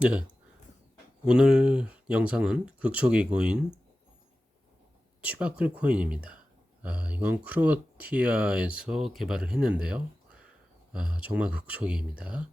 네. 오늘 영상은 극초기 코인 취바클 코인입니다. 아, 이건 크로아티아에서 개발을 했는데요. 아, 정말 극초기입니다.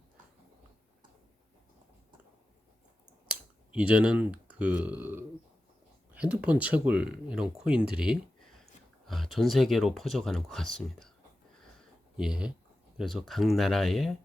이제는 그 핸드폰 채굴 이런 코인들이 아, 전 세계로 퍼져가는 것 같습니다. 예. 그래서 각 나라의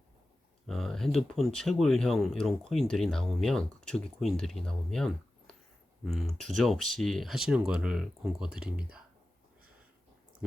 어, 핸드폰 채굴형 이런 코인들이 나오면 극초기 코인들이 나오면 음, 주저 없이 하시는 거를 권고드립니다.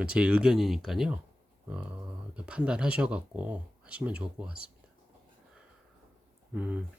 제 의견이니까요. 어, 판단하셔갖고 하시면 좋을 것 같습니다. 음,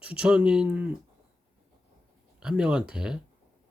추천인 한 명한테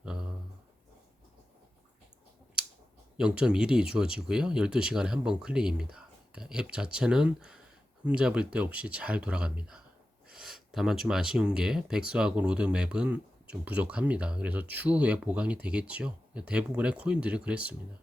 어, 0.1이 주어지고요. 12시간에 한 번 클릭입니다. 그러니까 앱 자체는 흠잡을 데 없이 잘 돌아갑니다. 다만 좀 아쉬운 게 백서하고 로드맵은 좀 부족합니다. 그래서 추후에 보강이 되겠죠. 대부분의 코인들이 그랬습니다.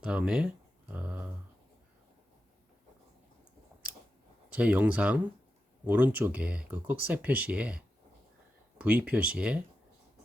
다음에 어, 제 영상 오른쪽에 그 꺽쇠 표시에 V 표시에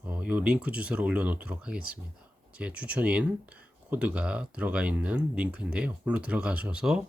어, 요 링크 주소를 올려놓도록 하겠습니다. 제 추천인 코드가 들어가 있는 링크인데요. 그걸로 들어가셔서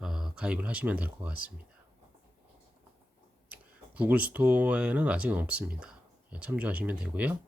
어, 가입을 하시면 될 것 같습니다. 구글 스토어에는 아직 없습니다. 예, 참조하시면 되고요.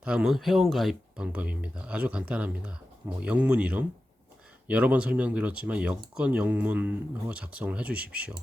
다음은 회원 가입 방법입니다. 아주 간단합니다. 뭐 영문 이름 여러 번 설명드렸지만 여권 영문으로 작성을 해 주십시오.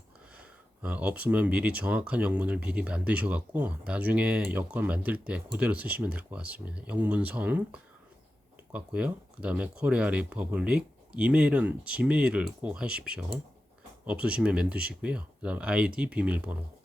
어, 없으면 미리 정확한 영문을 미리 만드셔 갖고 나중에 여권 만들 때 그대로 쓰시면 될 것 같습니다. 영문성 똑같고요. 그 다음에 코리아 리퍼블릭 이메일은 지메일을 꼭 하십시오. 없으시면 만드시고요. 그 다음 아이디 비밀번호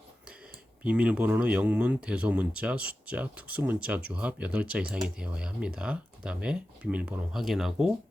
비밀번호는 영문, 대소문자, 숫자, 특수문자 조합 8자 이상이 되어야 합니다. 그 다음에 비밀번호 확인하고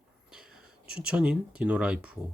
추천인 디노라이프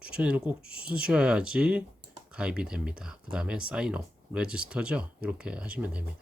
추천인을 꼭 쓰셔야지 가입이 됩니다. 그 다음에 사인업 레지스터죠. 이렇게 하시면 됩니다.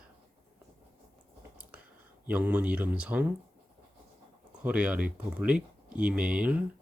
영문 이름 성 코리아 리퍼블릭 이메일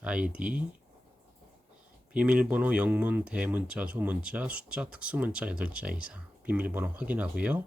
아이디 비밀번호 영문 대문자 소문자 숫자 특수문자 8자 이상 비밀번호 확인하고요.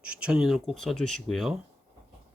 추천인을 꼭 써주시고요.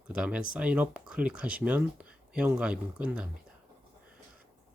그 다음에 사인업 클릭하시면 회원가입은 끝납니다.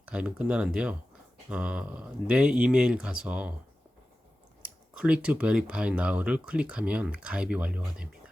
가입은 끝나는데요. 어, 내 이메일 가서 클릭 to verify now를 클릭하면 가입이 완료가 됩니다.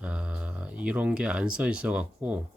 아, 이런 게 안 써 있어 갖고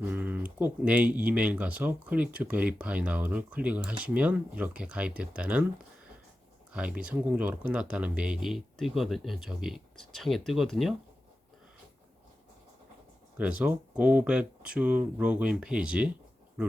음, 꼭 내 이메일 가서 클릭 to verify now를 클릭을 하시면 이렇게 가입됐다는 가입이 성공적으로 끝났다는 메일이 뜨거든요. 저기 창에 뜨거든요. 그래서 go back to login page를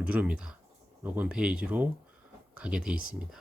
누릅니다. 로그인 페이지로 가게 돼 있습니다.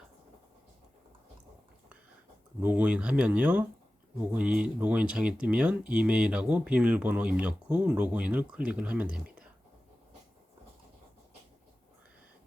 로그인 하면요. 로그인, 로그인 창이 뜨면 이메일하고 비밀번호 입력 후 로그인을 클릭을 하면 됩니다.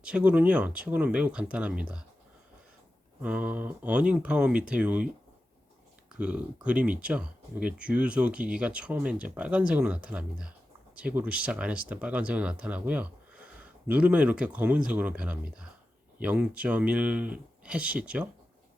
채굴은요, 채굴은 매우 간단합니다. 어, 어닝 파워 밑에 요, 그 그림 있죠? 이게 주유소 기기가 처음에 이제 빨간색으로 나타납니다. 채굴을 시작 안 했을 때 빨간색으로 나타나고요. 누르면 이렇게 검은색으로 변합니다. 0.1 해시죠?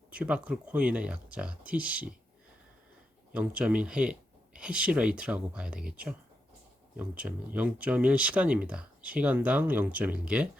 튜바클 코인의 약자 TC 0.1 해, 해시 레이트라고 봐야 되겠죠. 0.1 0.1 시간입니다. 시간당 0.1개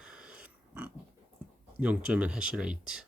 0.1 해시 레이트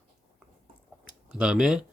그 다음에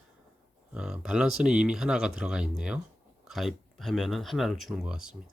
어, 밸런스는 이미 하나가 들어가 있네요. 가입하면은 하나를 주는 것 같습니다.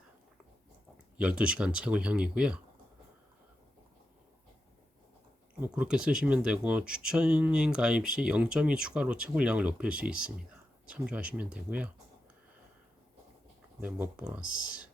12시간 채굴형이고요. 뭐 그렇게 쓰시면 되고 추천인 가입 시 0.2 추가로 채굴량을 높일 수 있습니다. 참조하시면 되고요. 멤버 네, 보너스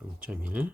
0.1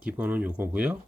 기본은 요거고요.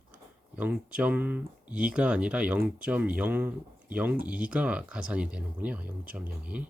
0.2가 아니라 0.002가 가산이 되는군요. 0.02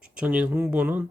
추천인 홍보는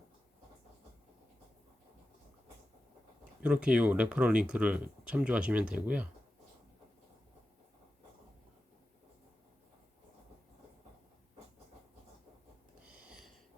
이렇게 요 레퍼럴 링크를 참조하시면 되고요.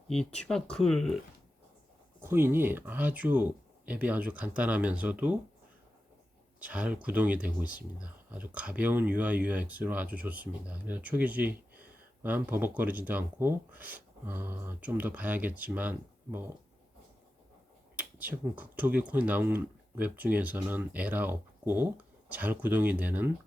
이 튜바클 코인이 아주 앱이 아주 간단하면서도 잘 구동이 되고 있습니다. 아주 가벼운 UI, UX로 아주 좋습니다. 그래서 초기지만 버벅거리지도 않고 어, 좀 더 봐야겠지만 뭐 최근 극초기 코인 나온 웹 중에서는 에라 없고 잘 구동이 되는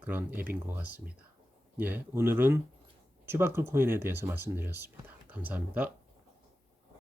그런 앱인 것 같습니다. 예, 오늘은 튜바클 코인에 대해서 말씀드렸습니다. 감사합니다.